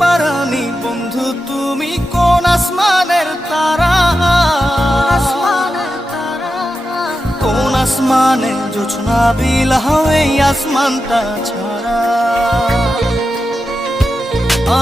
পারানি বন্ধু তুমি কোন আসমানের তারা? কোন আসমানে জোছনা বিল এই আসমানটা ছাড়া?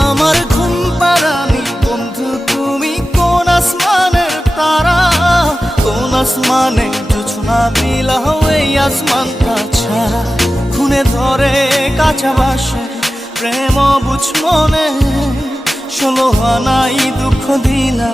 আমার ঘুম পারানি বন্ধু তুমি কোন আসমানের তারা? কোন আসমানে জোছনা বিলাও এই আসমানটা ছাড়া? খুনে ধরে কাছাবাসে প্রেম বুঝ মনে ষোলো নাই দুঃখ দিলা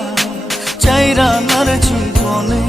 চাইরা নার জীবনে